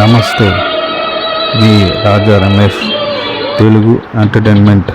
నమస్తే. మీ రాజా రమేష్ తెలుగు ఎంటర్టైన్మెంట్.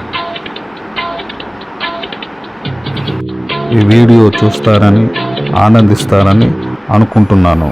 ఈ వీడియో చూస్తారని ఆనందిస్తారని అనుకుంటున్నాను.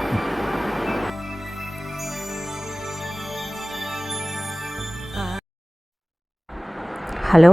హలో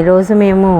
ఈరోజు మేము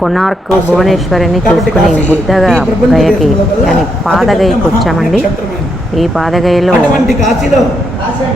కొనార్క్ భువనేశ్వరిని చూసుకుని బుద్ధగా గయకి అని పాదగయకి వచ్చామండి. ఈ పాదగయలో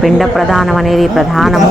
పిండ ప్రధానం అనేది ప్రధానము.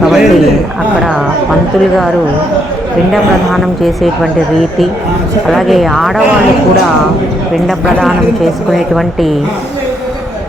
కాబట్టి అక్కడ పంతులు గారు పిండ ప్రధానం చేసేటువంటి రీతి అలాగే ఆడవాళ్ళు కూడా పిండ ప్రధానం చేసుకునేటువంటి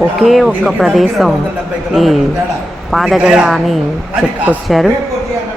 ఒకే ఒక్క ప్రదేశం ఈ పాదగయ అని చెప్పుకొచ్చారు.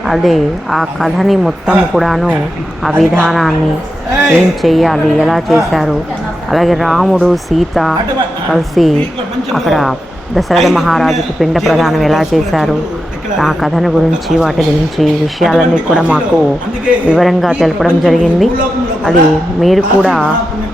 అదే ఆ కథని మొత్తం కూడాను ఆ విధానాన్ని ఏం చేయాలి ఎలా చేశారు? అలాగే రాముడు సీత కలిసి అక్కడ దశరథ మహారాజుకి పిండ ప్రదానం ఎలా చేశారు? ఆ కథను గురించి వాటి గురించి విషయాలన్నీ కూడా మాకు వివరంగా తెలపడం జరిగింది. అది మీరు కూడా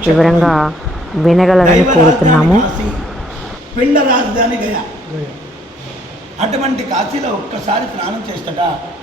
వివరంగా వినగలరని కోరుతున్నాము. పిండ రాజధాని గయా. అటువంటి కాశీలో ఒక్కసారి స్నానం చేస్తట.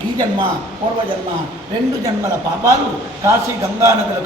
ఈ జన్మ పూర్వజన్మ రెండు జన్మల పాపాలు కాశీ గంగా నదులు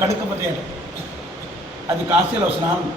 అది కాశీలో స్నానం.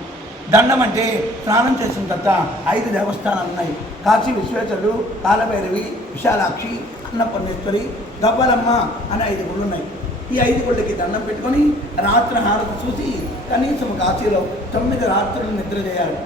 దండం అంటే స్నానం చేసిన తర్వాత ఐదు దేవస్థానాలు ఉన్నాయి. కాశీ విశ్వేశ్వరుడు కాలభైరవి విశాలాక్షి అన్నపూర్ణేశ్వరి గవ్వలమ్మ అనే ఐదు గుళ్ళు ఉన్నాయి. ఈ ఐదు గుళ్ళకి దండం పెట్టుకొని రాత్రి హారతి చూసి కనీసం కాశీలో తొమ్మిది రాత్రులు నిద్ర చేయాలి.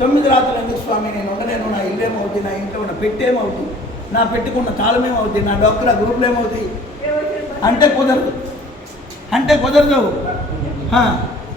తొమ్మిది రాత్రులు ఎందుకు స్వామి నేను ఉండలేను నా ఇల్లు ఏమవుద్ది నా ఇంట్లో ఉన్న పెట్టేమవుద్ది నా పెట్టుకున్న తాళమేమవుద్ది నా డొక్కల గురువులు ఏమవుతాయి అంటే కుదరదు. అంటే కుదరదు.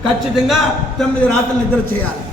ఖచ్చితంగా తొమ్మిది రాత్రులు నిద్ర చేయాలి.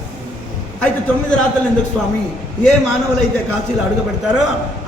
అయితే తొమ్మిది రాత్రులు ఎందుకు స్వామి? ఏ మానవులు అయితే కాశీలో అడుగు పెడతారో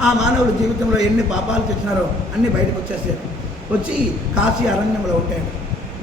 ఆ మానవుల జీవితంలో ఎన్ని పాపాలు తెచ్చినారో అన్నీ బయటకు వచ్చేసారు వచ్చి కాశీ అరణ్యంలో ఉంటాయి.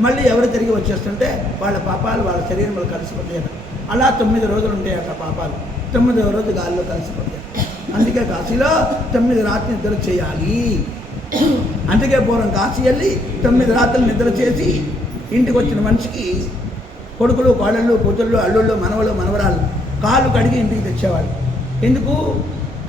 మళ్ళీ ఎవరు తిరిగి వచ్చేస్తుంటే వాళ్ళ పాపాలు వాళ్ళ శరీరంలో కలిసిపోతాయి. అలా తొమ్మిది రోజులు ఉంటాయి అక్కడ పాపాలు. తొమ్మిదవ రోజు గాల్లో కలిసిపోతాయి. అందుకే కాశీలో తొమ్మిది రాత్రి నిద్ర చేయాలి. అందుకే పూర్వం కాశీ వెళ్ళి తొమ్మిది రాత్రులు నిద్ర చేసి ఇంటికి వచ్చిన మనిషికి కొడుకులు కోడళ్ళు కూతుళ్ళు అల్లుళ్ళు మనవలు మనవరాలు కాళ్ళు కడిగి ఇంటికి తెచ్చేవాళ్ళు. ఎందుకు?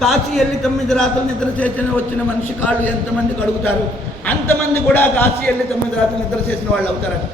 కాశీ వెళ్ళి తొమ్మిది రాత్రులు నిద్ర చేసిన వచ్చిన మనిషి కాళ్ళు ఎంతమంది కడుగుతారు అంతమంది కూడా కాశీ వెళ్ళి తొమ్మిది రాత్రులు నిద్ర చేసిన వాళ్ళు అవుతారట.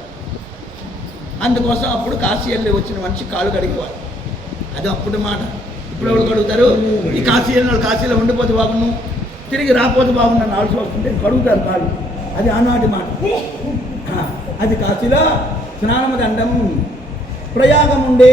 అందుకోసం అప్పుడు కాశీ వచ్చిన మనిషి కాళ్ళు కడిగేవాడు అది అప్పుడు మాట. ఇప్పుడు ఎవరు కడుగుతారు? ఈ కాశీ వాళ్ళు కాశీలో ఉండిపోతే బాగున్నాను తిరిగి రాకపోతే బాగున్నాను ఆల్సి వస్తుంటే కడుగుతారు కాళ్ళు. అది ఆనాటి మాట. అది కాశీలో స్నానము దండం ప్రయాగం ఉండే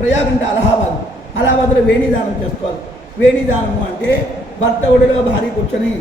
ప్రయాగం అంటే అలహాబాద్. అలహాబాద్లో వేణిదానం చేసుకోవాలి. వేణిదానము అంటే భర్త ఒడిలో భార్య కూర్చొని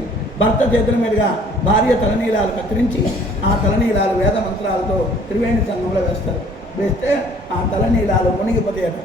భర్త చేతుల మీదుగా భార్య తలనీలాలు కత్తిరించి ఆ తలనీలాలు వేద మంత్రాలతో త్రివేణి సంఘంలో వేస్తారు. వేస్తే ఆ తలనీలాలు మునిగిపోతేట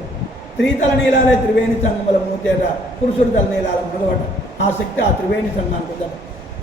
స్త్రీ తలనీలాలే త్రివేణి సంఘంలో మూతేట పురుషుడి తలనీలాలు మునగవట. ఆ శక్తి ఆ త్రివేణి సంఘానికి ఉందట.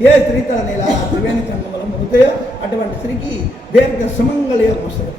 ఏ స్త్రీ తలనీలాలు ఆ త్రివేణి సంఘంలో మునుగుతాయో అటువంటి స్త్రీకి దీర్ఘ సుమంగళయోగం వస్తుంది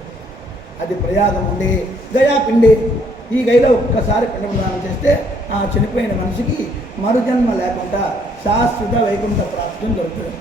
అది ప్రయాగం ఉండి గయా పిండి ఈ గైలో ఒక్కసారి పిండప్రదానం చేస్తే ఆ చనిపోయిన మనిషికి మరుజన్మ లేకుండా శాశ్వత వైకుంఠ ప్రాప్తం దొరుకుతుంది.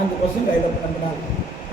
అందుకోసం గైలో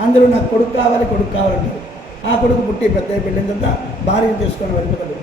అందరూ నాకు కొడుకు కావాలి కొడుకు కావాలంటారు. ఆ కొడుకు పుట్టి పెద్ద పెళ్ళిన తర్వాత భార్యను తీసుకొని వెళ్ళిపోతాడు.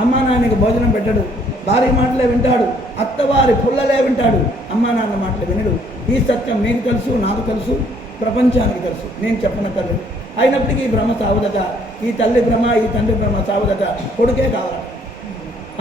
అమ్మ నాన్నకి భోజనం పెట్టడు. భార్య మాటలే వింటాడు. అత్తవారి పుల్లలే వింటాడు. అమ్మ నాన్న మాటలు వినడు. ఈ సత్యం మీకు తెలుసు నాకు తెలుసు ప్రపంచానికి తెలుసు. నేను చెప్పనక్కర్లేదు అయినప్పటికీ ఈ భ్రమ సావుదట ఈ తల్లి భ్రమ ఈ తండ్రి భ్రమ సావుదట కొడుకే కావాలి.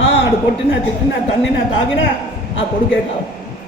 ఆడు కొట్టినా తిట్టినా తన్నినా తాగినా ఆ కొడుకే కాదు.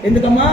ఎందుకమ్మా?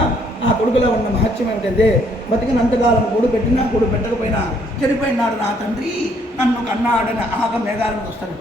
ఆ కొడుకులో ఉన్న మహత్యం ఏమిటంటే బతికినంతకాలం కూడు పెట్టినా కూడు పెట్టకపోయినా చనిపోయినాడు నా తండ్రి. నన్ను కన్నాడని ఆగ మేఘాలను వస్తాడు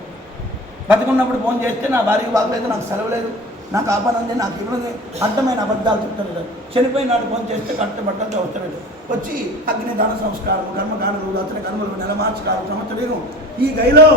బతికున్నప్పుడు ఫోన్ చేస్తే నా భార్య బాగలేదు నాకు సెలవు లేదు నాకు ఆ పని ఉంది నాకు ఇవ్వదు అర్థమైన అబద్ధాలు చెప్తున్నాడు చనిపోయినాడు ఫోన్ చేస్తే కట్టబట్టంతో వస్తున్నాడు వచ్చి అగ్ని దాన సంస్కారం కర్మకాండలు అతని కర్మలు నెల మార్చకాలం సంవత్సరం ఈ గైలో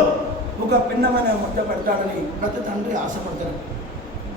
ఒక పిన్నమైన ముద్ద పెడతాడని ప్రతి తండ్రి ఆశపడతాడు.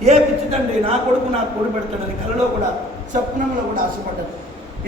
ఏ పిచ్చి తండ్రి నా కొడుకు నాకు కొడు పెడతాడని కలలో కూడా స్వప్నంలో కూడా ఆశపడ్డాడు.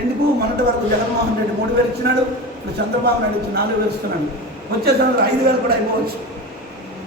ఎందుకు? మొన్నటి వరకు జగన్మోహన్ రెడ్డి మూడు వేలు ఇచ్చినాడు ఇప్పుడు చంద్రబాబు నాయుడు ఇచ్చి నాలుగు వేలు ఇస్తున్నాడు. వచ్చే సంవత్సరం ఐదు వేలు కూడా అయిపోవచ్చు.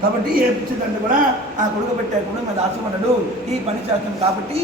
కాబట్టి ఏ పిచ్చిదంటే కూడా ఆ కొడుకు పెట్టే కూడా మీద ఆశపడ్డాడు ఈ పని చేస్తాను కాబట్టి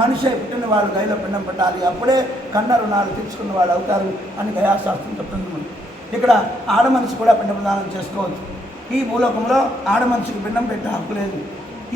మనిషి పుట్టిన వాళ్ళు గైలో పిండం పెట్టాలి. అప్పుడే కన్న రుణాలు తెచ్చుకున్న వాళ్ళు అవుతారు అని గయాశాస్త్రం చెప్తుంది ఇక్కడ ఆడ మనిషి కూడా పిండ ప్రదానం చేసుకోవచ్చు. ఈ భూలోకంలో ఆడ మనిషికి పిండం పెట్టే హక్కు లేదు.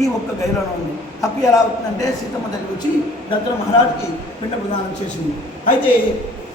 ఈ ఒక్క గదిలోనే ఉంది. హక్కు ఎలా అవుతుందంటే సీతమ్మ దగ్గర వచ్చి దత్తర మహారాజుకి పిండ ప్రదానం చేసింది. అయితే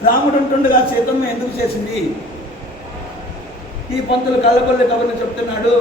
రాముడు ఉంటుండగా సీతమ్మ ఎందుకు చేసింది? ఈ పంతులు కళ్ళకొల్లి కబుర్లు చెప్తున్నాడు.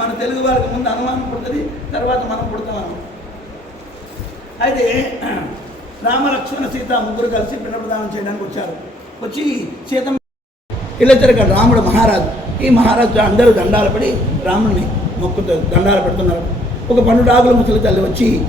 మన తెలుగు వాళ్ళకి ముందు అనుమానం పుడుతుంది తర్వాత మనం పుడతాం అయితే రామలక్ష్మణ సీత ముగ్గురు కలిసి పిండ ప్రదానం చేయడానికి వచ్చారు. వచ్చి సీతమ్మ ఇలా తిరగాడు రాముడు మహారాజు. ఈ మహారాజు అందరూ దండాలు పడి రాముడిని మొక్కుతారు దండాలు పెడుతున్నారు. ఒక పన్నెండు ఆకుల ముసలి తల్లి వచ్చి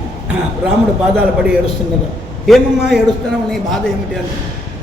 రాముడు పాదాలు పడి ఏడుస్తున్నారు ఏమమ్మా ఏడుస్తున్నావు? నీ బాధ ఏమిటి? అని.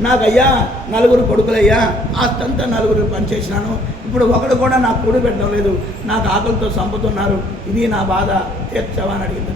నాకయ్యా నలుగురు కొడుకులయ్యా ఆస్తంతా నలుగురు పనిచేసినాను. ఇప్పుడు ఒకడు కూడా నాకు కూడి పెట్టడం లేదు. నాకు ఆకలితో సంపుతున్నారు. ఇది నా బాధ. తీర్చవా? అని అడిగింది.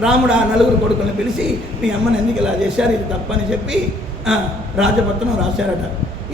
రాముడు ఆ నలుగురు కొడుకులను పిలిచి మీ అమ్మని ఎందుకు ఇలా చేశారు? ఇది తప్పని చెప్పి రాజపత్రం రాశారట.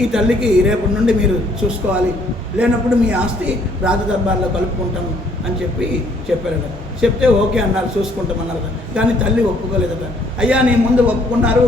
ఈ తల్లికి రేపటి నుండి మీరు చూసుకోవాలి. లేనప్పుడు మీ ఆస్తి రాజదర్బార్లో కలుపుకుంటాము అని చెప్పి చెప్పారట. చెప్తే ఓకే అన్నారు చూసుకుంటామన్నారట కానీ తల్లి ఒప్పుకోలేదట. అయ్యా నీ ముందు ఒప్పుకున్నారు.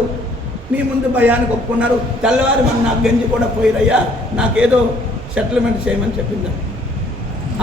నీ ముందు భయానికి ఒప్పుకున్నారు. తెల్లవారు మన నాకు గంజి కూడా పోయిరయ్యా. నాకేదో సెటిల్మెంట్ చేయమని చెప్పిందా.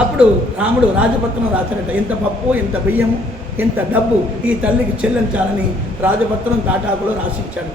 అప్పుడు రాముడు రాజపత్రం రాశారట. ఇంత పప్పు ఇంత బియ్యము ఇంత డబ్బు ఈ తల్లికి చెల్లించాలని రాజపత్రం తాటాకులో రాసిచ్చాడు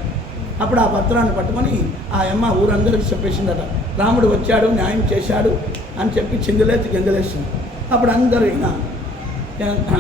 అప్పుడు ఆ పత్రాన్ని పట్టుకొని ఆ అమ్మ ఊరందరికి చెప్పేసిందట రాముడు వచ్చాడు న్యాయం చేశాడు అని చెప్పి చిందులేసి గింజలేసింది అప్పుడు అందరూ ఇక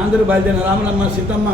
అందరూ బయలుదేరిన రాములమ్మ సీతమ్మ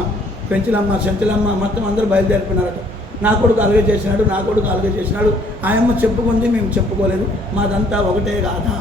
పెంచులమ్మ సెంచులమ్మ మొత్తం అందరూ బయలుదేరిపోయినారట. నా కొడుకు అలాగే చేసినాడు నా కొడుకు అలాగే చేసినాడు ఆయమ్మ చెప్పుకుంది మేము చెప్పుకోలేదు మాదంతా ఒకటే కాదా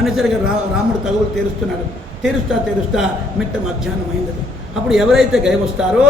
అనేసరికి రా రాముడు తగులు తీరుస్తున్నాడు. తీరుస్తా తీరుస్తా మిట్ట మధ్యాహ్నం అయిందట. అప్పుడు ఎవరైతే గై వస్తారో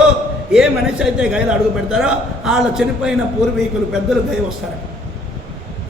ఏ మనిషి అయితే గైలు అడుగు పెడతారో వాళ్ళ చనిపోయిన పూర్వీకులు పెద్దలు గై వస్తారు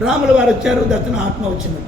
రాముల వారు వచ్చారు దర్శనం ఆత్మ వచ్చింది.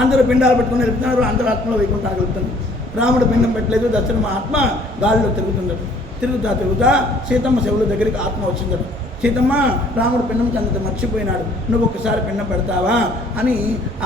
అందరూ పిండాలు పెట్టుకుని వెళ్తున్నారు అందరూ ఆత్మలో వైకుంఠానికి వెళ్తున్నారు రాముడు పిండం పెట్టలేదు దర్శనం ఆత్మ గాలిలో తిరుగుతుందట తిరుగుతా తిరుగుతా సీతమ్మ శివుల దగ్గరికి ఆత్మ వచ్చిందట సీతమ్మ రాముడు పిండం సంగతి మర్చిపోయినాడు. నువ్వు ఒకసారి పిండం పెడతావా అని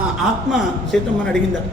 ఆ ఆత్మ సీతమ్మని అడిగిందట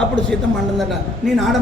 అప్పుడు సీతమ్మ అంటుందట నేను ఆడ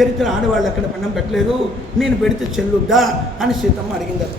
చరిత్ర ఆడవాళ్ళు ఎక్కడ పిండం పెట్టలేదు నేను పెడితే చెల్లుద్దా? అని సీతమ్మ అడిగిందట.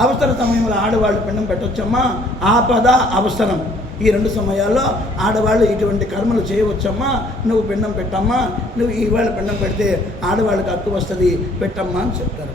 అవసర సమయంలో ఆడవాళ్ళు పిండం పెట్టొచ్చమ్మా ఆపద అవసరం. ఈ రెండు సమయాల్లో ఆడవాళ్ళు ఇటువంటి కర్మలు చేయవచ్చమ్మా నువ్వు పిండం పెట్టమ్మా నువ్వు ఈవేళ పిండం పెడితే ఆడవాళ్ళకి హక్కు వస్తుంది పెట్టమ్మా అని చెప్తారు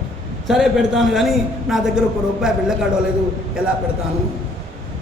సరే పెడతాను కానీ నా దగ్గర ఒక రూపాయి బిళ్ళకాడవలేదు ఎలా పెడతాను?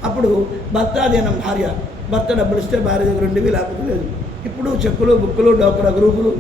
అప్పుడు భర్త అదేనం భార్య భర్త డబ్బులు ఇస్తే భార్య దగ్గర ఉండేవి లేకపోతే లేదు. ఇప్పుడు చెక్కులు బుక్కులు డాక్టర్ గ్రూపులు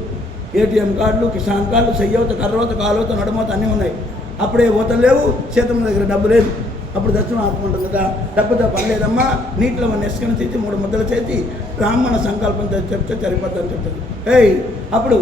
ఏటీఎం కార్డులు కిసాన్ కార్డులు చెయ్యవత కర్రవత కాలువత నడమత అన్నీ ఉన్నాయి. అప్పుడే ఓతలు లేవు చేతమ్మ దగ్గర డబ్బు లేదు. అప్పుడు దర్శనం ఆపుకుంటుంది కదా. డబ్బుతో పని లేదమ్మా నీటిలో మన నెసుకని తీసి మూడు ముద్దలు చేసి బ్రాహ్మణ సంకల్పంతో చెప్తే సరిపోతుందని చెప్తుంది. ఏయ్ అప్పుడు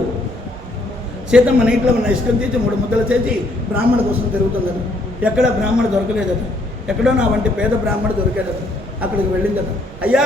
సీతమ్మ నీటిలో ఉన్న ఇష్టం తీసి మూడు ముద్దలు చేసి బ్రాహ్మణ కోసం తిరుగుతుందట. ఎక్కడ బ్రాహ్మణ దొరకలేదట. ఎక్కడో నా వంటి పేద బ్రాహ్మణ దొరికేదట. అక్కడికి వెళ్ళిందట. అయ్యా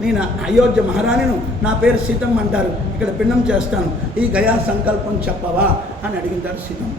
నేను అయోధ్య మహారాణిను నా పేరు సీతమ్మ అంటారు. ఇక్కడ పిండం చేస్తాను. ఈ గయా సంకల్పం చెప్పవా? అని అడిగింటారు సీతమ్మ.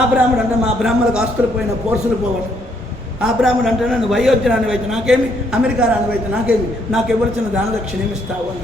ఆ బ్రాహ్మడు అంటే మా బ్రాహ్మణులకు ఆస్తులు పోయిన కోర్సులు పోవడం ఆ బ్రాహ్మడు అంటే నన్ను వయోధ్య రానివైతే నాకేమి? అమెరికా రానివైతే నాకేమి? నాకు ఇవ్వాల్సిన దాన దక్షిణ ఏమిస్తావు అని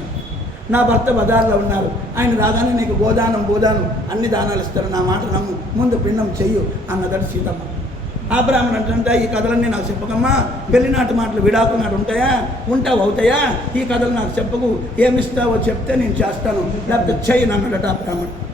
నా భర్త బజార్లో ఉన్నారు. ఆయన రాగానే నీకు గోదానం బోదానం అన్ని దానాలు ఇస్తారు. నా మాట నమ్ము. ముందు పిండం చెయ్యు అన్నదట సీతమ్మ. ఆ బ్రాహ్మణుడు ఈ కథలన్నీ నాకు చెప్పకమ్మా. పెళ్ళినాటి మాటలు విడాకు ఉంటాయా? ఉంటావు అవుతాయా? ఈ కథలు నాకు చెప్పకు. ఏమిస్తావో చెప్తే నేను చేస్తాను. లేకపోతే చేయను అన్నాడట ఆ బ్రాహ్మణుడు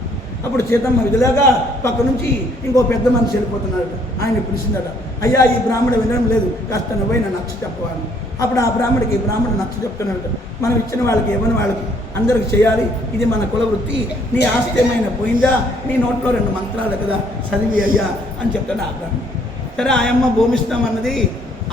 అప్పుడు సీతమ్మ విధిలాగా పక్క నుంచి ఇంకో పెద్ద మనిషి వెళ్ళిపోతున్నాడట. ఆయన పిలిచిందట అయ్యా ఈ బ్రాహ్మణ వినడం లేదు. కాస్త నువ్వై నా నచ్చ చెప్పవాలి అప్పుడు ఆ బ్రాహ్మడికి ఈ బ్రాహ్మణ నచ్చ చెప్తున్నాడట. మనం ఇచ్చిన వాళ్ళకి ఇవ్వని వాళ్ళకి అందరికి చేయాలి. ఇది మన కుల వృత్తి. నీ ఆస్తి ఏమైనా పోయిందా? నీ నోట్లో రెండు మంత్రాలు కదా. చదివి అయ్యా అని చెప్తాడు ఆ బ్రాహ్మణ్. సరే ఆయమ్మ భూమి ఇస్తామన్నది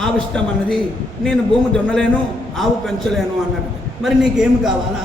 ఆవు ఇస్తామన్నది నేను భూమి దున్నలేను ఆవు పెంచలేను అన్నాడు మరి నీకేమి కావాలా?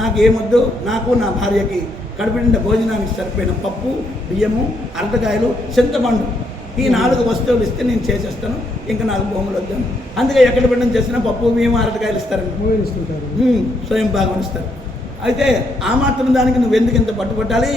నాకేమొద్దు? నాకు నా భార్యకి కడుపు నిండా భోజనానికి సరిపోయిన పప్పు బియ్యము అరటికాయలు చింతపండు. ఈ నాలుగు వస్తువులు ఇస్తే నేను చేసేస్తాను. ఇంకా నాకు భూములు వద్దాను అందుకే ఎక్కడ పెట్టడం చేసినా పప్పు బియ్యం అరటికాయలు ఇస్తారండి స్వయం భాగం ఇస్తారు. అయితే ఆ మాత్రం దానికి నువ్వు ఎందుకు ఇంత పట్టుబట్టాలి?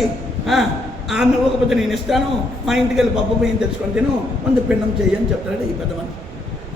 ఆమె ఇవ్వకపోతే నేను ఇస్తాను. మా ఇంటికి వెళ్ళి పప్పు పోయి తెచ్చుకొని తిను. ముందు పిండం చెయ్యి అని చెప్తాడు ఈ పెద్ద మనిషి.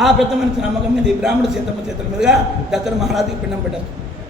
ఆ పెద్ద మనిషి నమ్మకం మీద ఈ బ్రాహ్మణ సీతమ్మ చేతుల మీదుగా దత్తన మహారాజుకి పిండం పెట్టారు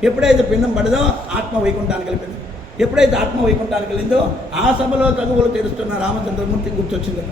ఎప్పుడైతే పిండం పడదో ఆత్మ వైకుంఠానికి వెళ్ళిపోయింది ఎప్పుడైతే ఆత్మ వైకుంఠానికి వెళ్ళిందో ఆ సభలో తగువులు తీరుస్తున్న రామచంద్రమూర్తి గుర్తొచ్చింది.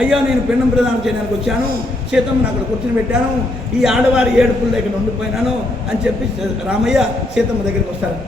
అయ్యో నేను పిండం ప్రదానం చేయడానికి వచ్చాను. సీతమ్మను అక్కడ కూర్చుని పెట్టాను. ఈ ఆడవారి ఏడుపుల దగ్గర ఉండిపోయినాను అని చెప్పి రామయ్య సీతమ్మ దగ్గరికి వస్తారు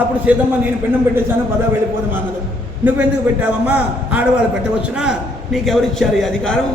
అప్పుడు సీతమ్మ నేను పిండం పెట్టేశాను పద వెళ్ళిపోదామా అన్నది. నువ్వెందుకు పెట్టావమ్మా? ఆడవాళ్ళు పెట్టవచ్చునా? నీకెవరిచ్చారు ఈ అధికారం?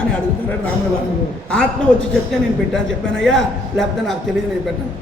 అని అడుగుతున్నాడు రాముల వారు ఆత్మ వచ్చి చెప్తే నేను పెట్టాను. చెప్పానయ్యా లేకపోతే నాకు తెలియదు నేను పెట్టాను.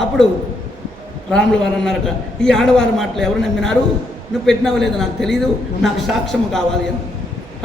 అప్పుడు రాముల వారు అన్నారట ఈ ఆడవారి మాటలు ఎవరు నమ్మినారు? నువ్వు పెట్టినావు లేదు నాకు తెలియదు నాకు సాక్ష్యం కావాలి అని.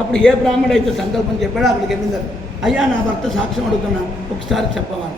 అప్పుడు ఏ బ్రాహ్మడు అయితే సంకల్పం చెప్పాడో అక్కడికి వెళ్ళిందారు అయ్యా నా భర్త సాక్ష్యం అడుగుతున్నా ఒకసారి చెప్పమని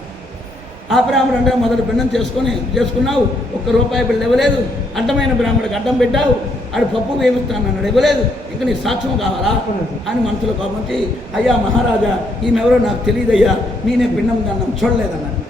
ఆ బ్రాహ్మడు అంటే మొదటి పిండం చేసుకొని చేసుకున్నావు ఒక్క రూపాయి బిల్లు ఇవ్వలేదు అడ్డమైన బ్రాహ్మడికి అడ్డం పెట్టావు ఆడు పప్పు వేమిస్తాను అన్నాడు. ఇవ్వలేదు. ఇంకా నీ సాక్ష్యం కావాలా? అని మనసులో కోపంచి అయ్యా మహారాజా ఈమెవరో నాకు తెలియదయ్యా నేనే పిండం దండం చూడలేదన్నాడు.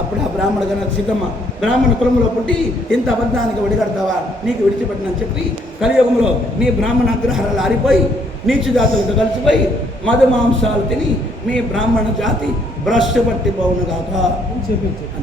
అప్పుడు ఆ బ్రాహ్మణ గణ సీతమ్మ బ్రాహ్మణ కులంలో పుట్టి ఇంత అబద్ధానికి ఒడిగడతావా? నీకు విడిచిపెట్టనని చెప్పి కలియుగంలో మీ బ్రాహ్మణ అగ్రహారాలు ఆరిపోయి నీచు జాతులతో కలిసిపోయి మధు మాంసాలు తిని మీ బ్రాహ్మణ జాతి భ్రష్టు పట్టి పోవునుగాక అని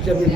చెప్పింది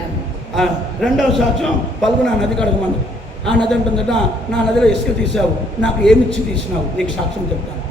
ఆ, రెండవ సాక్ష్యం పలుగున నది కడగమంది ఆ నది అంటుందట నా నదిలో ఇసుక తీసావు నాకు ఏమిచ్చి తీసినావు? నీకు సాక్ష్యం చెప్తాను.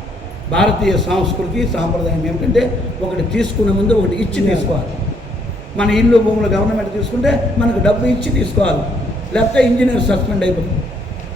భారతీయ సంస్కృతి సాంప్రదాయం ఏమిటంటే ఒకటి తీసుకునే ముందు ఒకటి ఇచ్చి తీసుకోవాలి. మన ఇల్లు భూములు గవర్నమెంట్ తీసుకుంటే మనకు డబ్బు ఇచ్చి తీసుకోవాలి. లేకపోతే ఇంజనీర్ సస్పెండ్ అయిపోతుంది.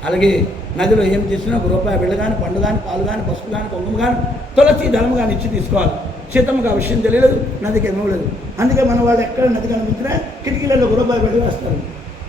అలాగే నదిలో ఏం చేసినా ఒక రూపాయి బిళ్ళ కానీ పండు కానీ పాలు కానీ పసుపు కానీ కుంకుమ కానీ తులసి దళం కానీ ఇచ్చి తీసుకోవాలి. సీతమ్మకు ఆ విషయం తెలియలేదు నదికి ఏమీ లేదు. అందుకే మన వాళ్ళు ఎక్కడ నది కనిపించినా కిటికీలలో ఒక రూపాయి పెట్టి వేస్తారు.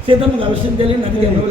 సీతమ్మకు ఆ విషయం తెలియదు నదికి ఏమీ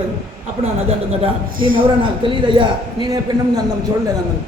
అప్పుడు ఆ నది అంటుందట నేనెవరో నాకు తెలియదయ్యా నేనే పిండం అన్నం చూడలేదన్నాను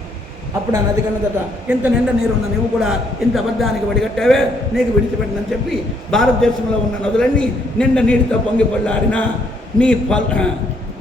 అప్పుడు ఆ నది కన్నదట ఇంత నిండా నీరున్న నువ్వు కూడా ఇంత అబద్ధానికి వడిగట్టావే నీకు విడిచిపెట్టనని చెప్పి భారతదేశంలో ఉన్న నదులన్నీ నిండా నీటితో పొంగి పళ్ళాడినా నీ పల్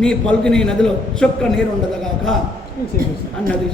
నీ పలుకుని నదిలో చుక్క నీరు ఉండదుగాక అన్నది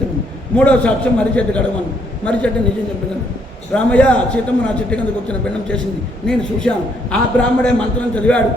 మూడో సాక్ష్యం మర్రి చెట్టు గడవను. మర్రి చెట్టు నిజం చెప్పిన రామయ్య సీతమ్మ నా చెట్టు కింద కూర్చున్న పిండం చేసింది. నేను చూశాను. ఆ బ్రాహ్మడే మంత్రం చదివాడు.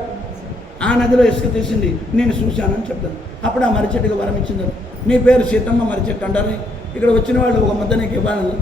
ఆ నదిలో ఇసుక తీసింది. నేను చూశానని చెప్తాను. అప్పుడు ఆ మర్రి వరం ఇచ్చింది. నీ పేరు సీతమ్మ మరిచెట్టు అంటారు. ఇక్కడ వచ్చిన వాళ్ళు ఒక ముద్ద నీకు ఇవ్వాలి.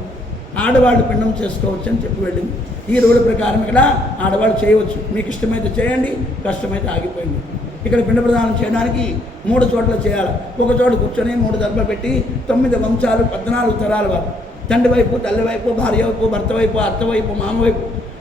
ఆడవాళ్ళు పిండం చేసుకోవచ్చు అని చెప్పి వెళ్ళింది. ఈ రూల్ ప్రకారం ఇక్కడ ఆడవాళ్ళు చేయవచ్చు. మీకు ఇష్టమైతే చేయండి కష్టమైతే ఆగిపోయింది. ఇక్కడ పిండ ప్రదానం చేయడానికి మూడు చోట్ల చేయాలి. ఒక చోట కూర్చొని మూడు దర్భ పెట్టి తొమ్మిది వంశాలు పద్నాలుగు తరాల వారు. తండ్రి వైపు తల్లి వైపు భార్య వైపు భర్త వైపు అత్త వైపు మామ వైపు.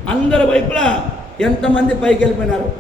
అందరి వైపులా ఎంతమంది పైకి వెళ్ళిపోయినారు?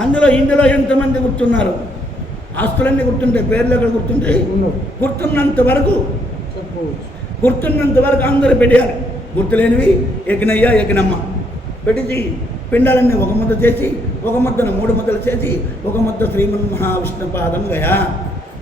అందులో ఇందులో ఎంతమంది గుర్తున్నారు? ఆస్తులన్నీ గుర్తుంటాయి పేర్లు ఎక్కడ గుర్తుంటాయి? గుర్తున్నంత వరకు గుర్తున్నంత వరకు అందరూ పెట్టారు గుర్తులేనివి ఎకినయ్య ఎకినమ్మ పెట్టించి పిండాలన్నీ ఒక ముద్ద చేసి ఒక ముద్దను మూడు ముద్దలు చేసి ఒక ముద్ద శ్రీమన్ మహావిష్ణు పాదం గయా.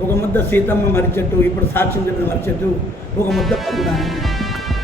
ఒక ముద్ద సీతమ్మ మర్రి చెట్టు ఇప్పుడు సాక్ష్యం చెప్పిన మర్రి చెట్టు ఒక ముద్ద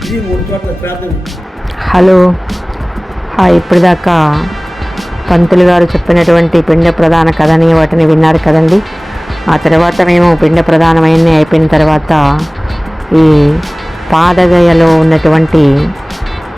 ఇది మూడు చోట్ల ప్రార్థన. హలో. హాయ్ ఇప్పటిదాకా పంతులు గారు చెప్పినటువంటి పిండ ప్రధాన కథని వాటిని విన్నారు కదండి. ఆ తర్వాత మేము పిండ ప్రధానమైన అయిపోయిన తర్వాత ఈ పాదగయలో ఉన్నటువంటి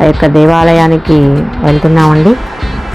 ఆ యొక్క దేవాలయానికి వెళ్తున్నామండి.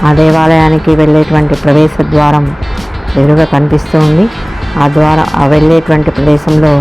ఆ దేవాలయానికి వెళ్ళేటువంటి ప్రవేశ ద్వారం ఎదురుగా కనిపిస్తూ ఉంది. ఆ ద్వారా ఆ వెళ్ళేటువంటి ప్రదేశంలో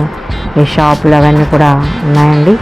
ఈ షాపులు అవన్నీ కూడా ఉన్నాయండి.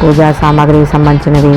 పూజా సామాగ్రికి సంబంధించినవి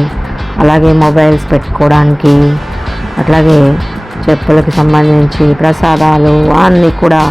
అలాగే మొబైల్స్ పెట్టుకోవడానికి అట్లాగే చెప్పులకు సంబంధించి ప్రసాదాలు అన్నీ కూడా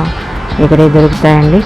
ఇక్కడే దొరుకుతాయండి.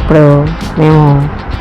ఇప్పుడు మేము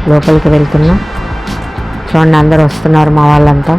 లోపలికి వెళ్తున్నాం. చూడండి అందరు వస్తున్నారు మా వాళ్ళంతా.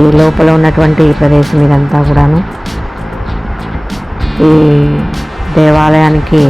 ఈ లోపల ఉన్నటువంటి ఈ ప్రదేశం ఇదంతా కూడాను. ఈ దేవాలయానికి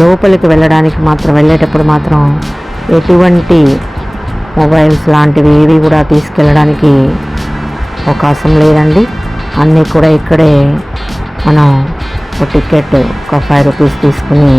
లోపలికి వెళ్ళడానికి మాత్రం వెళ్ళేటప్పుడు మాత్రం ఎటువంటి మొబైల్స్ లాంటివి ఏవి కూడా తీసుకెళ్ళడానికి అవకాశం లేదండి. అన్నీ కూడా ఇక్కడే మనం ఒక టికెట్ ఒక ఫైవ్ రూపీస్ తీసుకుని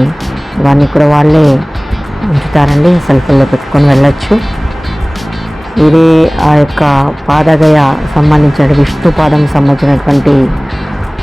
ఇవన్నీ కూడా వాళ్ళే ఉంచుతారండి సెల్ఫీల్లో పెట్టుకొని వెళ్ళొచ్చు. ఇది ఆ యొక్క పాదగయ సంబంధించిన విష్ణు పాదం సంబంధించినటువంటి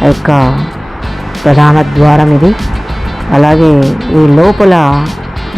ఆ యొక్క ప్రధాన ద్వారం ఇది. అలాగే ఈ లోపల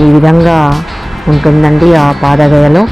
ఈ విధంగా ఉంటుందండి ఆ పాదగయలో.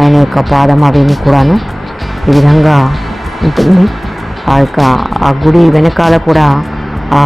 ఆయన యొక్క పాదం అవిని కూడాను ఈ విధంగా ఉంటుంది. ఆ యొక్క ఆ గుడి వెనకాల కూడా ఆ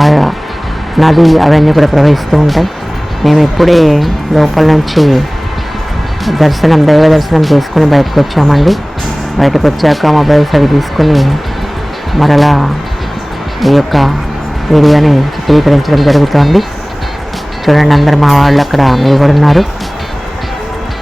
నది అవన్నీ కూడా ప్రవహిస్తూ ఉంటాయి. మేము ఇప్పుడే లోపల నుంచి దర్శనం దైవ దర్శనం చేసుకుని బయటకు వచ్చామండి. బయటకు వచ్చాక మొబైల్స్ అవి తీసుకుని మరలా ఈ యొక్క వీడియోని చిత్రీకరించడం జరుగుతోంది. చూడండి అందరు మా వాళ్ళు అక్కడ నిలబడున్నారు.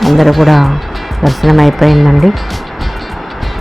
అందరూ కూడా దర్శనం అయిపోయిందండి.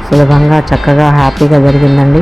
సులభంగా చక్కగా హ్యాపీగా జరిగిందండి.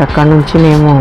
అక్కడ నుంచి మేము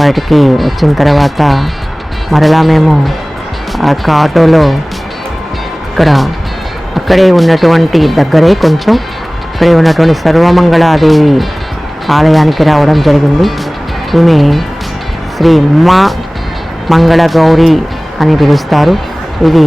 బయటికి వచ్చిన తర్వాత మరలా మేము ఆ యొక్క ఆటోలో ఇక్కడ అక్కడే ఉన్నటువంటి దగ్గరే కొంచెం అక్కడే ఉన్నటువంటి సర్వమంగళాదేవి ఆలయానికి రావడం జరిగింది. ఈమె శ్రీ ఉమా మంగళ గౌరి అని పిలుస్తారు. ఇది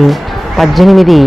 పద్దెనిమిది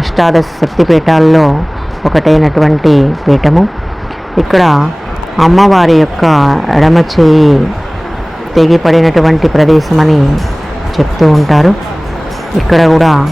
అష్టాదశ శక్తిపీఠాల్లో ఒకటైనటువంటి పీఠము. ఇక్కడ అమ్మవారి యొక్క ఎడమ చేయి తెగిపడినటువంటి ప్రదేశమని చెప్తూ ఉంటారు. ఇక్కడ కూడా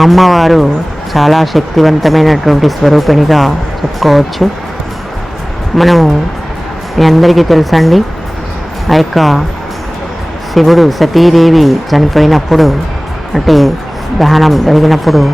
అమ్మవారు చాలా శక్తివంతమైనటువంటి స్వరూపిణిగా చెప్పుకోవచ్చు. మనము మీ అందరికీ తెలుసండి ఆ యొక్క శివుడు సతీదేవి చనిపోయినప్పుడు అంటే దహనం జరిగినప్పుడు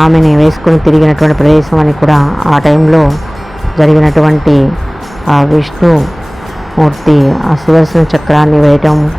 ఆమెని వేసుకొని తిరిగినటువంటి ప్రదేశం అని కూడా ఆ టైంలో జరిగినటువంటి ఆ విష్ణు మూర్తి ఆ సుదర్శన చక్రాన్ని వేయటం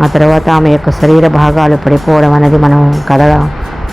ఆ తర్వాత ఆమె యొక్క శరీర భాగాలు పడిపోవడం అనేది మనం కథ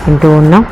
వింటూ ఉన్నాం.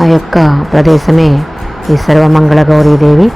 ఆ యొక్క ప్రదేశమే ఈ సర్వమంగళ గౌరీదేవి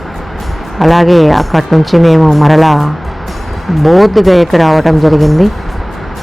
అలాగే అక్కడి నుంచి మేము మరలా బోధ్ గయకు రావటం జరిగింది.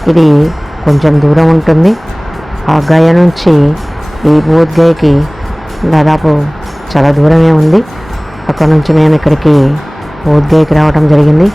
ఇది కొంచెం దూరం ఉంటుంది. ఆ గయ నుంచి ఈ బోధ్ గయకి దాదాపు చాలా దూరమే ఉంది. అక్కడ నుంచి మేము ఇక్కడికి బోధ్గయకి రావడం జరిగింది.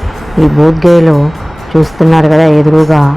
ఈ బోధ్గయలో చూస్తున్నారు కదా ఎదురుగా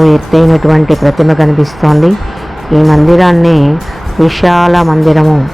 ఓ ఎత్తైనటువంటి ప్రతిమ కనిపిస్తోంది. ఈ మందిరాన్ని విశాల మందిరము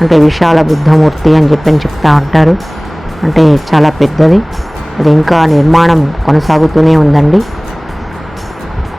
అంటే విశాల బుద్ధమూర్తి అని చెప్పని చెప్తా ఉంటారు. అంటే చాలా పెద్దది. అది ఇంకా నిర్మాణం కొనసాగుతూనే ఉందండి.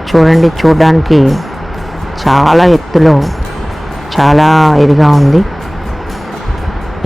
చూడండి చూడడానికి చాలా ఎత్తులో చాలా ఇదిగా ఉంది.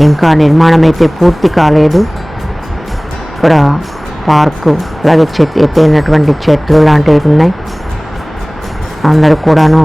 ఇంకా నిర్మాణం అయితే పూర్తి కాలేదు. ఇక్కడ పార్కు అలాగే చెట్ ఎత్తైనటువంటి చెట్లు లాంటివి ఉన్నాయి. అందరూ కూడాను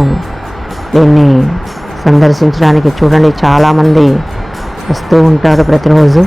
దీన్ని సందర్శించడానికి చూడండి. చాలామంది వస్తూ ఉంటారు ప్రతిరోజు.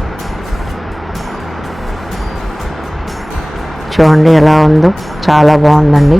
చూడండి ఎలా ఉందో. చాలా బాగుందండి.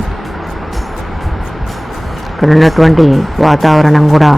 ఇక్కడ ఉన్నటువంటి వాతావరణం కూడా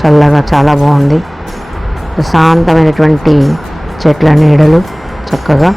చల్లగా చాలా బాగుంది. ప్రశాంతమైనటువంటి చెట్ల నీడలు చక్కగా.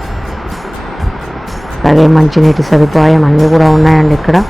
అలాగే మంచినీటి సదుపాయం అన్నీ కూడా ఉన్నాయండి ఇక్కడ.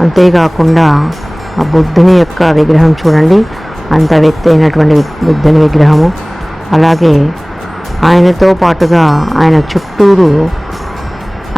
అంతేకాకుండా ఆ బుద్ధుని యొక్క విగ్రహం చూడండి. అంత వ్యక్తైనటువంటి బుద్ధుని విగ్రహము. అలాగే ఆయనతో పాటుగా ఆయన చుట్టూరు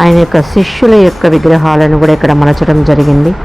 ఆయన యొక్క శిష్యుల యొక్క విగ్రహాలను కూడా ఇక్కడ మలచడం జరిగింది.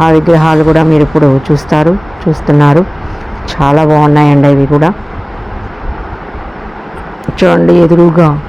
ఆ విగ్రహాలు కూడా మీరు ఇప్పుడు చూస్తారు చూస్తున్నారు. చాలా బాగున్నాయండి అవి కూడా. చూడండి ఎదురుగా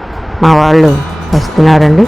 మా వాళ్ళు వస్తున్నారండి.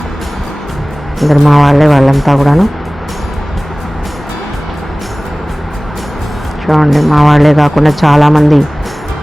అందరు మా వాళ్ళే వాళ్ళంతా కూడాను. చూడండి మా వాళ్ళే కాకుండా చాలామంది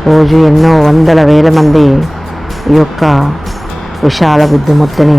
రోజు ఎన్నో వందల వేల మంది ఈ యొక్క విశాల బుద్ధిమూర్తిని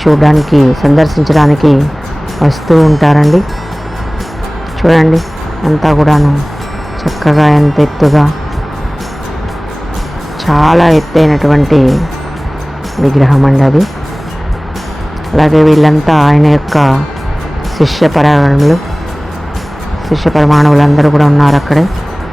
చూడడానికి సందర్శించడానికి వస్తూ ఉంటారండి. చూడండి అంతా కూడాను. చక్కగా ఎంత ఎత్తుగా చాలా ఎత్తైనటువంటి విగ్రహం అండి అది అలాగే వీళ్ళంతా ఆయన యొక్క శిష్య పరాయణులు శిష్య పరమాణువులందరూ కూడా ఉన్నారు అక్కడే.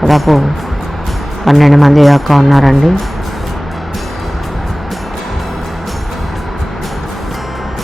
దాదాపు పన్నెండు మంది దాకా ఉన్నారండి.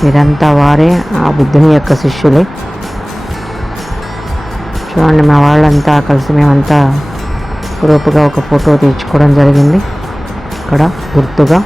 వీరంతా వారే ఆ బుద్ధుని యొక్క శిష్యులే. చూడండి మా వాళ్ళంతా కలిసి మేమంతా గ్రూప్గా ఒక ఫోటో తీర్చుకోవడం జరిగింది. ఇక్కడ గుర్తుగా.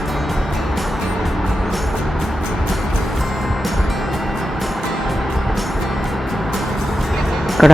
ఇక్కడ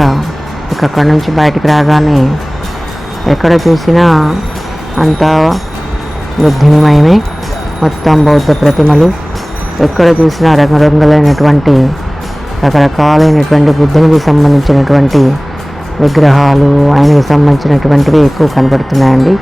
ఇక అక్కడ నుంచి బయటికి రాగానే ఎక్కడ చూసినా అంతా బుద్ధిమయమే మొత్తం బౌద్ధ ప్రతిమలు. ఎక్కడ చూసినా రంగురంగులైనటువంటి రకరకాలైనటువంటి బుద్ధునికి సంబంధించినటువంటి విగ్రహాలు ఆయనకి సంబంధించినటువంటివి ఎక్కువ కనబడుతున్నాయండి.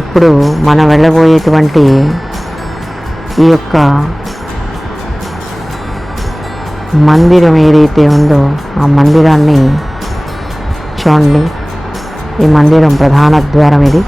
ఇప్పుడు మనం వెళ్ళబోయేటువంటి ఈ యొక్క మందిరం ఏదైతే ఉందో ఆ మందిరాన్ని చూడండి. ఈ మందిరం ప్రధాన ద్వారం ఇది.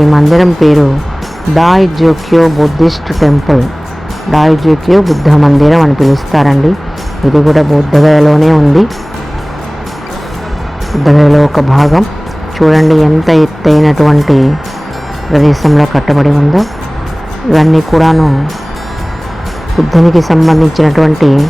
ఈ మందిరం పేరు Dai Jokyo Buddhist temple. Dai Jokyo Buddha మందిరం అని పిలుస్తారండి. ఇది కూడా బుద్ధగయలోనే ఉంది. బుద్ధగయలో ఒక భాగం. చూడండి ఎంత ఎత్తైనటువంటి ప్రదేశంలో కట్టబడి ఉందో. ఇవన్నీ కూడాను బుద్ధునికి సంబంధించినటువంటి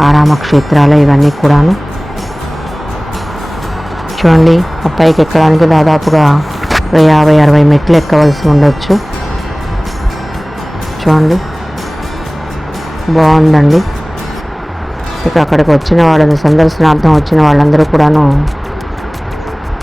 ఆరామ క్షేత్రాలు ఇవన్నీ కూడాను. చూడండి ఆ పైకి ఎక్కడానికి దాదాపుగా యాభై అరవై మెట్లు ఎక్కవలసి ఉండొచ్చు. చూడండి బాగుందండి. ఇక అక్కడికి వచ్చిన వాళ్ళని సందర్శనార్థం వచ్చిన వాళ్ళందరూ కూడాను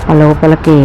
ఆ లోపలికి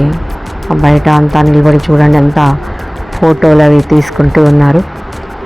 బయట అంతా నిలబడి చూడండి అంతా ఫోటోలు అవి తీసుకుంటూ ఉన్నారు.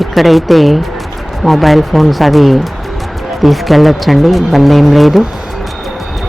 ఇక్కడైతే మొబైల్ ఫోన్స్ అవి తీసుకెళ్ళొచ్చండి. ఇబ్బంది ఏం లేదు.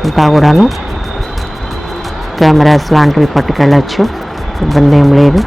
అంతా కూడాను కెమెరాస్ లాంటివి పట్టుకెళ్ళచ్చు. ఇబ్బంది ఏం లేదు.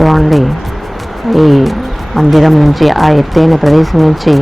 చూడండి. ఈ మందిరం నుంచి ఆ ఎత్తైన ప్రదేశం నుంచి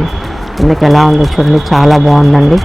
కిందకి ఎలా ఉందో చూడండి. చాలా బాగుందండి.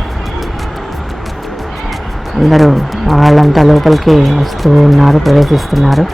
అందరూ వాళ్ళంతా లోపలికి వస్తూ ఉన్నారు ప్రవేశిస్తున్నారు.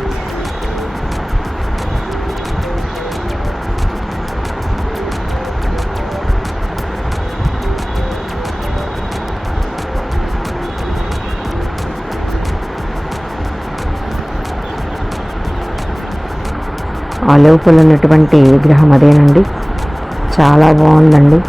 ఆ లోపల ఉన్నటువంటి విగ్రహం అదేనండి. చాలా బాగుందండి.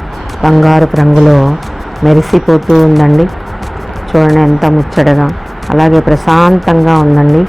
బంగారు రంగులో మెరిసిపోతూ ఉందండి. చూడండి ఎంత ముచ్చటగా. అలాగే ప్రశాంతంగా ఉందండి.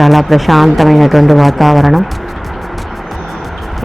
చాలా ప్రశాంతమైనటువంటి వాతావరణం.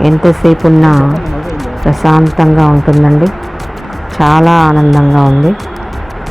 ఎంతసేపు ఉన్నా ప్రశాంతంగా ఉంటుందండి. చాలా ఆనందంగా ఉంది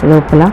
లోపల.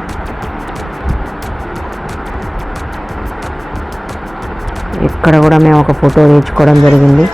అక్కడ కూడా మేము ఒక ఫోటో తీర్చుకోవడం జరిగింది.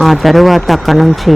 ఆ తరువాత అక్కడ నుంచి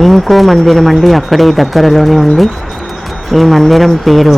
ఇంకో మందిరం అండి అక్కడే దగ్గరలోనే ఉంది. ఈ మందిరం పేరు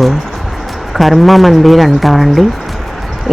కర్మ మందిర్ అంటారండి.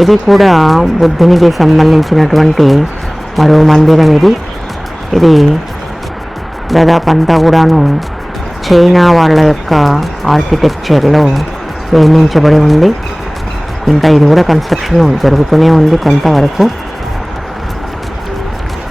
ఇది కూడా బుద్ధునికి సంబంధించినటువంటి మరో మందిరం ఇది. ఇది దాదాపు అంతా కూడాను చైనా వాళ్ళ యొక్క ఆర్కిటెక్చర్లో నిర్మించబడి ఉంది. ఇంకా ఇది కూడా కన్స్ట్రక్షన్ జరుగుతూనే ఉంది కొంతవరకు.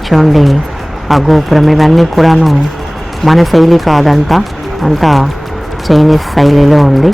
చూడండి ఆ గోపురం ఇవన్నీ కూడాను మన శైలి కాదంతా అంతా చైనీస్ శైలిలో ఉంది.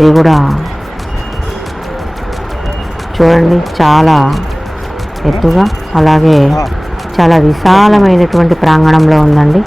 ఇది కూడా చూడండి చాలా ఎత్తుగా అలాగే చాలా విశాలమైనటువంటి ప్రాంగణంలో ఉందండి.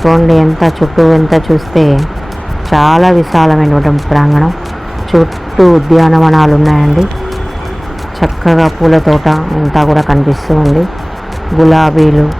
చూడండి ఎంత చుట్టూ ఎంత చూస్తే చాలా విశాలమైనటువంటి ప్రాంగణం. చుట్టూ ఉద్యానవనాలు ఉన్నాయండి. చక్కగా పూల తోట అంతా కూడా కనిపిస్తూ ఉంది. గులాబీలు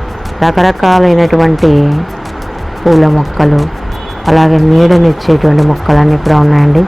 రకరకాలైనటువంటి పూల మొక్కలు అలాగే నీడనిచ్చేటువంటి మొక్కలన్నీ కూడా ఉన్నాయండి.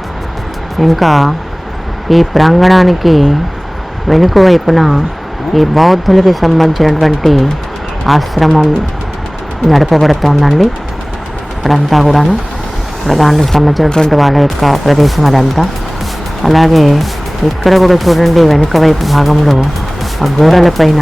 ఇంకా ఈ ప్రాంగణానికి వెనుక వైపున ఈ బౌద్ధులకి సంబంధించినటువంటి ఆశ్రమం నడపబడుతోందండి. అక్కడంతా కూడాను. దానికి సంబంధించినటువంటి వాళ్ళ యొక్క ప్రదేశం అదంతా. అలాగే ఇక్కడ కూడా చూడండి వెనుక వైపు భాగంలో ఆ గోడల పైన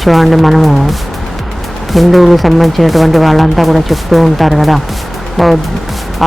చూడండి మనము హిందువులకు సంబంధించినటువంటి వాళ్ళంతా కూడా చెప్తూ ఉంటారు కదా.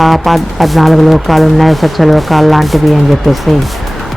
ఆ పద్ పద్నాలుగు లోకాలు ఉన్నాయి సత్యలోకాలు లాంటివి అని చెప్పేసి.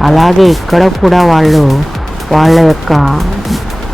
అలాగే ఇక్కడ కూడా వాళ్ళు వాళ్ళ యొక్క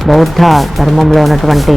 బౌద్ధ ధర్మంలో ఉన్నటువంటి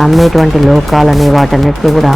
నమ్మేటువంటి లోకాలు అనే వాటన్నిటిని కూడా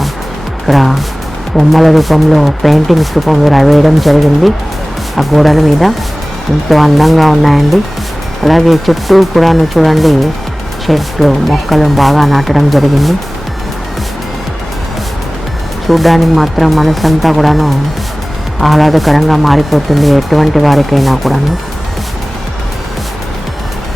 ఇక్కడ బొమ్మల రూపంలో పెయింటింగ్స్ రూపంలో వేయడం జరిగింది. ఆ గోడల మీద ఎంతో అందంగా ఉన్నాయండి. అలాగే చుట్టూ కూడాను చూడండి చెట్లు మొక్కలు బాగా నాటడం జరిగింది. చూడడానికి మాత్రం మనసంతా కూడాను ఆహ్లాదకరంగా మారిపోతుంది ఎటువంటి వారికైనా కూడాను.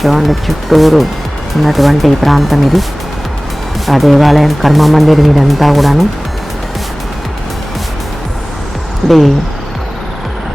చూడండి చుట్టూరు ఉన్నటువంటి ప్రాంతం ఇది. ఆ దేవాలయం కర్మ మందిర్ ఇదంతా కూడాను. ఇది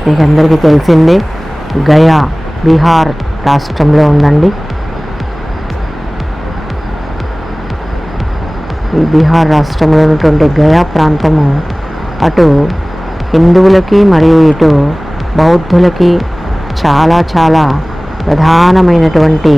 మీకు అందరికీ తెలిసిందే గయా బీహార్ రాష్ట్రంలో ఉందండి. ఈ బీహార్ రాష్ట్రంలో ఉన్నటువంటి గయా ప్రాంతము అటు హిందువులకి మరియు ఇటు బౌద్ధులకి చాలా చాలా ప్రధానమైనటువంటి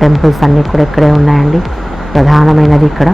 టెంపుల్స్ అన్నీ కూడా ఇక్కడే ఉన్నాయండి. ప్రధానమైనది ఇక్కడ.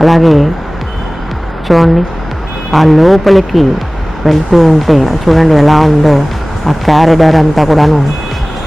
అలాగే చూడండి ఆ లోపలికి వెళ్తూ ఉంటే చూడండి ఎలా ఉందో. ఆ క్యారిడర్ అంతా కూడాను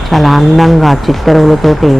చాలా అందంగా చిత్తరువులతోటి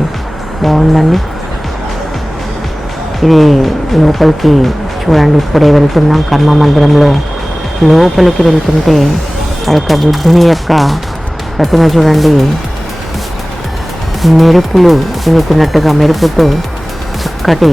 బాగుందండి. ఇది లోపలికి చూడండి ఇప్పుడే వెళ్తున్నాం. కర్మ మందిరంలో లోపలికి వెళ్తుంటే ఆ యొక్క బుద్ధుని యొక్క ప్రతిమ చూడండి. మెరుపులు ఎగుతున్నట్టుగా మెరుపుతూ చక్కటి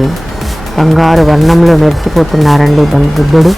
బంగారు వర్ణంలో మెరిసిపోతున్నారండి బుద్ధుడు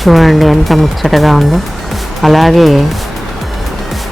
చూడండి ఎంత ముచ్చటగా ఉందో. అలాగే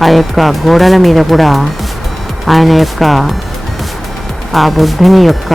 ఆ యొక్క గోడల మీద కూడా ఆయన యొక్క ఆ బుద్ధుని యొక్క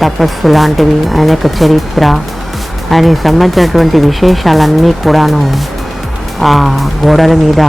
తపస్సు లాంటివి ఆయన యొక్క చరిత్ర ఆయనకి సంబంధించినటువంటి విశేషాలన్నీ కూడాను ఆ గోడల మీద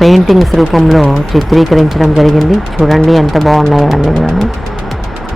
పెయింటింగ్స్ రూపంలో చిత్రీకరించడం జరిగింది. చూడండి ఎంత బాగున్నాయో అన్నీ కూడాను.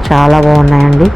చాలా బాగున్నాయండి.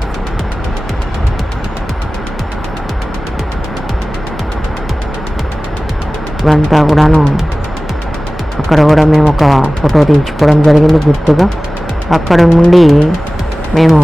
ఇవంతా కూడాను అక్కడ కూడా మేము ఒక ఫోటో తీయించుకోవడం జరిగింది గుర్తుగా. అక్కడ నుండి మేము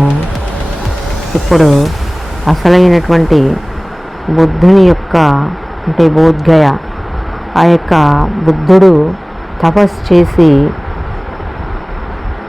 ఇప్పుడు అసలైనటువంటి బుద్ధుని యొక్క అంటే బోధ్గయ ఆ యొక్క బుద్ధుడు తపస్సు చేసి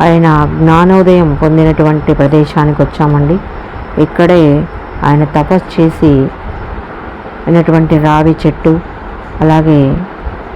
ఆయన జ్ఞానోదయం పొందినటువంటి ప్రదేశానికి వచ్చామండి. ఇక్కడే ఆయన తపస్సు చేసి అయినటువంటి రావి చెట్టు అలాగే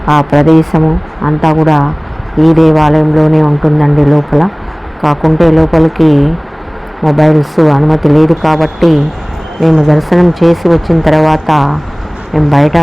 ఆ ప్రదేశము అంతా కూడా ఈ దేవాలయంలోనే ఉంటుందండి లోపల. కాకుంటే లోపలికి మొబైల్స్ అనుమతి లేదు కాబట్టి మేము దర్శనం చేసి వచ్చిన తర్వాత మేము బయట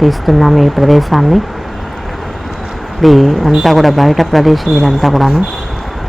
తీస్తున్నాం ఈ ప్రదేశాన్ని. ఇది అంతా కూడా బయట ప్రదేశం ఇదంతా కూడాను.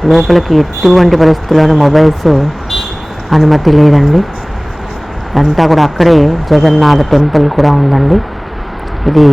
లోపలికి ఎటువంటి పరిస్థితుల్లోనూ మొబైల్స్ అనుమతి లేదండి. అంతా కూడా అక్కడే జగన్నాథ టెంపుల్ కూడా ఉందండి. ఇది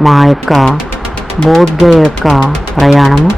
మా యొక్క బోర్డు యొక్క ప్రయాణము.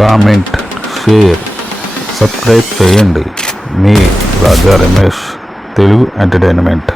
కామెంట్ షేర్ సబ్స్క్రైబ్ చేయండి. మీ రాజా రమేష్ తెలుగు ఎంటర్టైన్మెంట్.